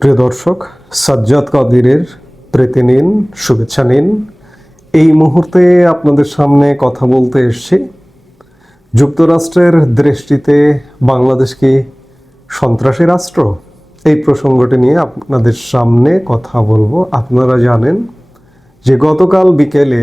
প্রিয় দর্শক, সাজ্জাদ কাদিরের প্রীতি নিন, শুভেচ্ছা নিন। এই মুহূর্তে আপনাদের সামনে কথা বলতে এসছি। যুক্তরাষ্ট্রের দৃষ্টিতে বাংলাদেশ কি সন্ত্রাসী রাষ্ট্র? এই প্রসঙ্গটি নিয়ে আপনাদের সামনে কথা বলব। আপনারা জানেন যে গতকাল বিকেলে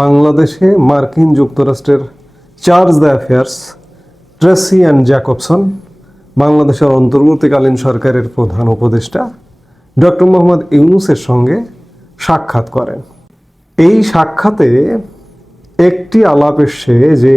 বাংলাদেশে মার্কিন যুক্তরাষ্ট্রের charge d'affaires, Tracey Ann Jacobson বাংলাদেশের অন্তর্বর্তীকালীন সরকারের প্রধান উপদেষ্টা ডক্টর মোহাম্মদ ইউনুসের সঙ্গে সাক্ষাৎ করেন। এই সাক্ষাতে একটি আলাপ এসছে যে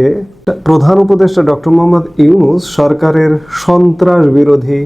প্রধান উপদেষ্টা ডক্টর মোহাম্মদ ইউনুস সরকারের সন্ত্রাস বিরোধী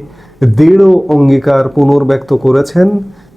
দৃঢ় অঙ্গীকার পুনর্ব্যক্ত করেছেন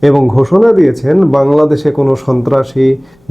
এবং ঘোষণা দিয়েছেন, বাংলাদেশে কোনো সন্ত্রাসী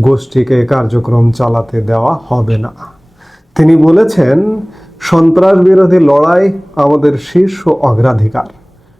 গোষ্ঠীকে কার্যক্রম চালাতে দেওয়া হবে না। তিনি বলেছেন সন্ত্রাস বিরোধী লড়াই আমাদের শীর্ষ অগ্রাধিকার।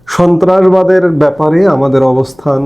সন্ত্রাসবাদের ব্যাপারে আমাদের অবস্থান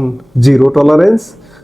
জিরো টলারেন্স।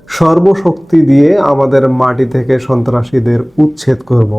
সর্বশক্তি দিয়ে আমাদের মাটি থেকে সন্ত্রাসীদের উচ্ছেদ করব।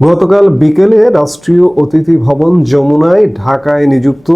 গতকাল বিকেলে রাষ্ট্রীয় অতিথি ভবন যমুনায় ঢাকায় নিযুক্ত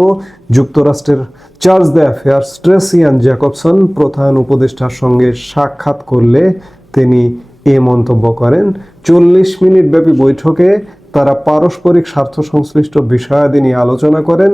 যুক্তরাষ্ট্রের charge d'affaires Tracey Ann Jacobson প্রধান উপদেষ্টার সঙ্গে সাক্ষাৎ করলে তিনি এ মন্তব্য করেন। চল্লিশ মিনিট ব্যাপী বৈঠকে তারা পারস্পরিক স্বার্থ সংশ্লিষ্ট বিষয়াদি নিয়ে আলোচনা করেন,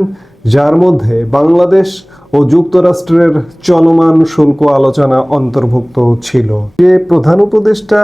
যার মধ্যে বাংলাদেশ ও যুক্তরাষ্ট্রের চলমান শুল্ক আলোচনা অন্তর্ভুক্ত ছিল। যে প্রধান উপদেষ্টা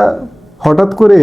হঠাৎ করে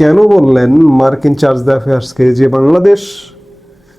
কেন বললেন মার্কিন চার্জ অ্যাফেয়ার্সকে যে বাংলাদেশ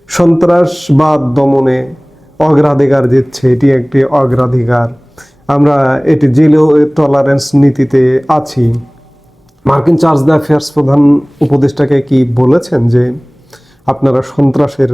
সন্ত্রাসবাদ দমনে অগ্রাধিকার দিচ্ছে, এটি একটি অগ্রাধিকার। আমরা এটি জিরো টলারেন্স নীতিতে আছি। মার্কিন চার্জ দ্য অ্যাফেয়ার্স প্রধান উপদেষ্টাকে কি বলেছেন যে আপনারা সন্ত্রাসের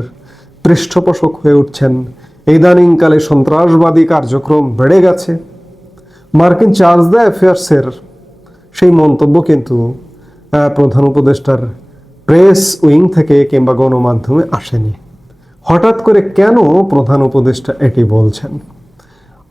পৃষ্ঠপোষক হয়ে উঠছেন? ইদানিংকালে সন্ত্রাসবাদী কার্যক্রম বেড়ে গেছে। মার্কিন চার্জ দ্য অ্যাফেয়ার্সের সেই মন্তব্য কিন্তু প্রধান উপদেষ্টার প্রেস উইং থেকে কিংবা গণমাধ্যমে আসেনি। হঠাৎ করে কেন প্রধান উপদেষ্টা এটি বলছেন?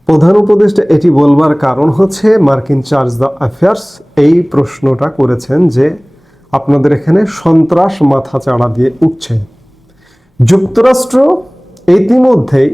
প্রধান উপদেষ্টা এটি বলবার কারণ হচ্ছে মার্কিন চার্জ দ্য অ্যাফেয়ার্স এই প্রশ্নটা করেছেন যে আপনাদের এখানে সন্ত্রাস মাথা চাড়া দিয়ে উঠছে। যুক্তরাষ্ট্র ইতিমধ্যেই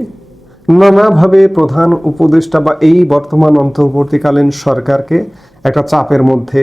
নানাভাবে প্রধান উপদেষ্টা বা এই বর্তমান অন্তর্বর্তীকালীন সরকারকে একটা চাপের মধ্যে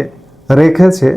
রেখেছে।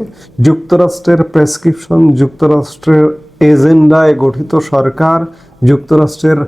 যুক্তরাষ্ট্রের প্রেসক্রিপশন, যুক্তরাষ্ট্রের এজেন্ডায় গঠিত সরকার, যুক্তরাষ্ট্রের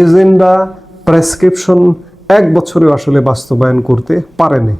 এজেন্ডা প্রেসক্রিপশন এক বছরে আসলে বাস্তবায়ন করতে পারেনি।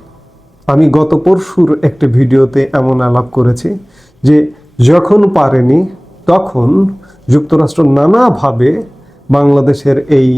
আমি গত পরশুর একটি ভিডিওতে এমন আলাপ করেছি যে যখন পারেনি, তখন যুক্তরাষ্ট্র নানাভাবে বাংলাদেশের এই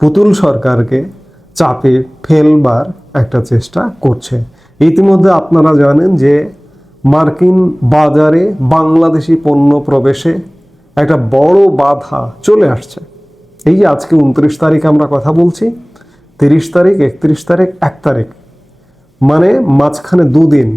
পুতুল সরকারকে চাপে ফেলবার একটা চেষ্টা করছে। ইতিমধ্যে আপনারা জানেন যে মার্কিন বাজারে বাংলাদেশি পণ্য প্রবেশে একটা বড় বাধা চলে আসছে। এই যে আজকে উনত্রিশ তারিখ আমরা কথা বলছি তিরিশ তারিখ, একত্রিশ তারিখ, এক তারিখ। মানে মাঝখানে দুদিন।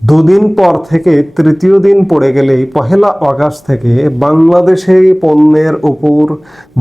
দুদিন পর থেকে তৃতীয় দিন পড়ে গেলেই পহেলা আগস্ট থেকে বাংলাদেশে পণ্যের উপর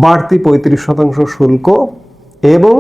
বাড়তি পঁয়ত্রিশ শতাংশ শুল্ক এবং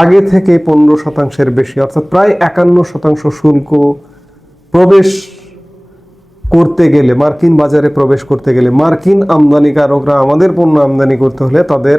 আগে থেকে পনেরো শতাংশের বেশি, অর্থাৎ প্রায় একান্ন শতাংশ শুল্ক প্রবেশ করতে গেলে, মার্কিন বাজারে প্রবেশ করতে গেলে মার্কিন আমদানিকারকরা আমাদের পণ্য আমদানি করতে হলে তাদের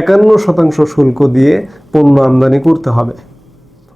একান্ন শতাংশ শুল্ক দিয়ে পণ্য আমদানি করতে হবে।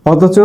অথচ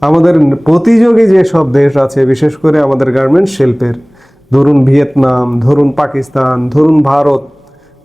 আমাদের প্রতিযোগী যেসব দেশ আছে, বিশেষ করে আমাদের গার্মেন্টস শিল্পের, ধরুন ভিয়েতনাম, ধরুন পাকিস্তান, ধরুন ভারত,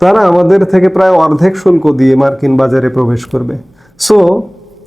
তারা আমাদের থেকে প্রায় অর্ধেক শুল্ক দিয়ে মার্কিন বাজারে প্রবেশ করবে। সো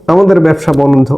আমাদের ব্যবসা বন্ধ।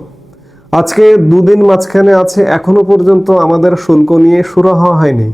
আজকে দুদিন মাঝখানে আছে, এখনও পর্যন্ত আমাদের শুল্ক নিয়ে সুরাহা হয়নি।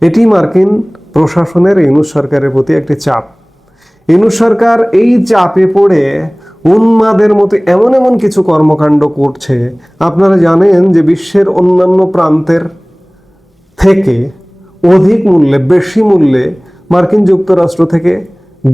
এটি মার্কিন প্রশাসনের ইউনুস সরকারের প্রতি একটি চাপ। ইউনুস সরকার এই চাপে পড়ে উন্মাদের মতো এমন এমন কিছু কর্মকাণ্ড করছে। আপনারা জানেন যে বিশ্বের অন্যান্য প্রান্তের থেকে অধিক মূল্যে, বেশি মূল্যে মার্কিন যুক্তরাষ্ট্র থেকে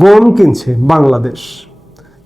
গম কিনছে বাংলাদেশ।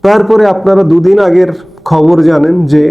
তারপরে আপনারা দুদিন আগের খবর জানেন যে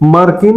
মার্কিন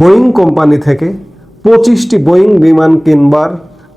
বোয়িং কোম্পানি থেকে পঁচিশটি বোয়িং বিমান কিনবার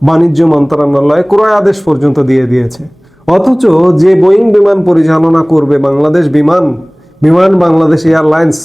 বাণিজ্য মন্ত্রণালয় ক্রয় আদেশ পর্যন্ত দিয়ে দিয়েছে। অথচ যে বোয়িং বিমান পরিচালনা করবে বাংলাদেশ বিমান বিমান বাংলাদেশ এয়ারলাইন্স,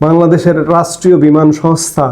বাংলাদেশের রাষ্ট্রীয় বিমান সংস্থা,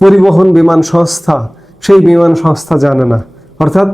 পরিবহন বিমান সংস্থা, সেই বিমান সংস্থা জানে না। অর্থাৎ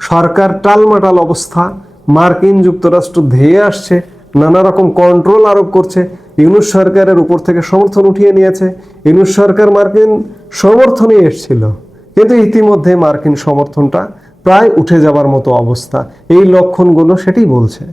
সরকার টালমাটাল অবস্থা, মার্কিন যুক্তরাষ্ট্র ধেয়ে আসছে, নানা রকম কন্ট্রোল আরোপ করছে ইউনুস সরকারের উপর থেকে সমর্থন উঠিয়ে নিয়েছে। ইউনুস সরকার মার্কিন সমর্থনে এসেছিল। কিন্তু ইতিমধ্যে মার্কিন সমর্থনটা প্রায় উঠে যাবার মতো অবস্থা। এই লক্ষণগুলো সেটি বলছে।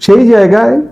সেই জায়গায়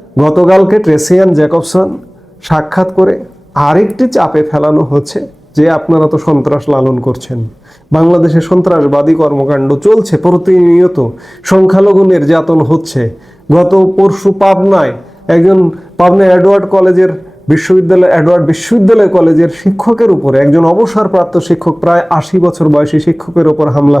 গতকালকে ট্রেসিয়ান জ্যাকবসন সাক্ষাৎ করে আরেকটি চাপে ফেলানো হচ্ছে যে আপনারা তো সন্ত্রাস লালন করছেন। বাংলাদেশে সন্ত্রাসবাদী কর্মকাণ্ড চলছে, প্রতিনিয়ত সংখ্যালঘু নির্যাতন হচ্ছে। গত পরশু পাবনায় একজন পাবনা এডওয়ার্ড কলেজের বিশ্ববিদ্যালয় এডওয়ার্ড বিশ্ববিদ্যালয় কলেজের শিক্ষকের উপরে একজন অবসরপ্রাপ্ত শিক্ষক, প্রায় আশি বছর বয়সী শিক্ষকের উপর হামলা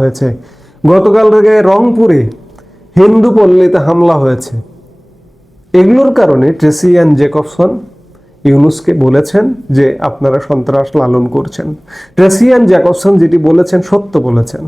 হয়েছে। গতকাল থেকে রংপুরে হিন্দু পল্লীতে হামলা হয়েছে। এগুলোর কারণে ট্রেসি অ্যান্ড জেকবসন ইউনুসকে বলেছেন যে আপনারা সন্ত্রাস লালন করছেন। ট্রেসি অ্যান্ড জ্যাকবসন যেটি বলেছেন, সত্য বলেছেন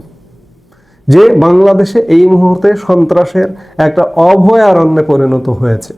যে বাংলাদেশে এই মুহূর্তে সন্ত্রাসের একটা অভয়ারণ্যে পরিণত হয়েছে।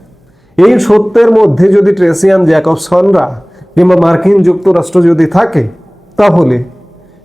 এই সত্যের মধ্যে যদি ট্রেসিয়ান জ্যাকবসনরা কিংবা মার্কিন যুক্তরাষ্ট্র যদি থাকে, তাহলে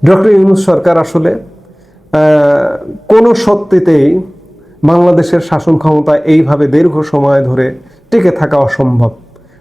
ডক্টর ইউনুস সরকার আসলে কোনো সত্যিতেই বাংলাদেশের শাসন ক্ষমতা এইভাবে দীর্ঘ সময় ধরে টিকে থাকা অসম্ভব।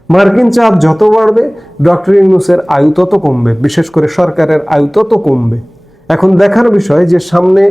মার্কিন চাপ যত বাড়বে, ডক্টর ইউনুসের আয়ু তত কমবে, বিশেষ করে সরকারের আয়ু তত কমবে। এখন দেখার বিষয় যে সামনে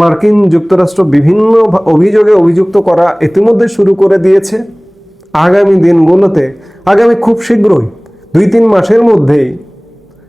মার্কিন যুক্তরাষ্ট্র বিভিন্ন অভিযোগে অভিযুক্ত করা ইতিমধ্যে শুরু করে দিয়েছে। আগামী দিনগুলোতে, আগামী খুব শীঘ্রই দুই তিন মাসের মধ্যেই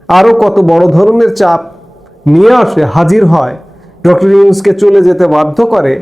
আরও কত বড় ধরনের চাপ নিয়ে আসে, হাজির হয়, ডক্টর ইউনুসকে চলে যেতে বাধ্য করে,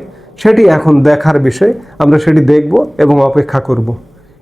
সেটি এখন দেখার বিষয়। আমরা সেটি দেখব এবং অপেক্ষা করব।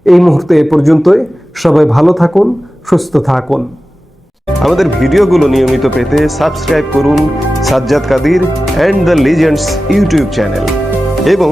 এই মুহূর্তে এ পর্যন্তই। সবাই ভালো থাকুন, সুস্থ থাকুন। আমাদের ভিডিওগুলো নিয়মিত পেতে সাবস্ক্রাইব করুন Sajjad Kadir and the legends YouTube channel. এবং